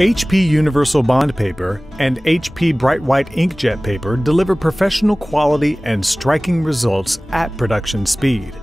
HP Universal Bond Paper and HP Bright White Inkjet Paper deliver professional quality and striking results at production speed.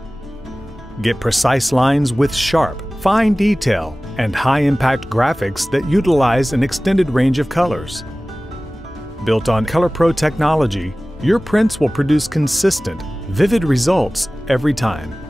Get precise lines with sharp, fine detail, and high-impact graphics that utilize an extended range of colors. Built on ColorPro technology, your prints will produce consistent, vivid results every time.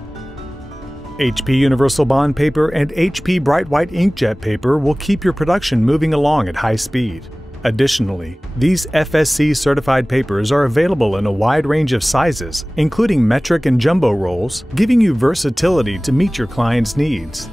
HP Universal Bond Paper and HP Bright White Inkjet Paper will keep your production moving along at high speed. Additionally, these FSC certified papers are available in a wide range of sizes, including metric and jumbo rolls, giving you versatility to meet your client's needs.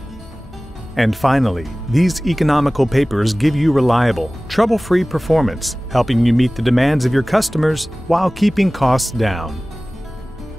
And finally, these economical papers give you reliable, trouble-free performance, helping you meet the demands of your customers while keeping costs down.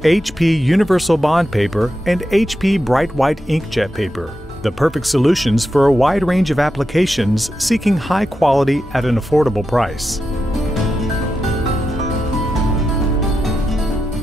HP Universal Bond Paper and HP Bright White Inkjet Paper, the perfect solutions for a wide range of applications seeking high quality at an affordable price.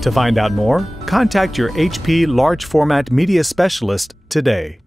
To find out more, contact your HP Large Format Media Specialist today.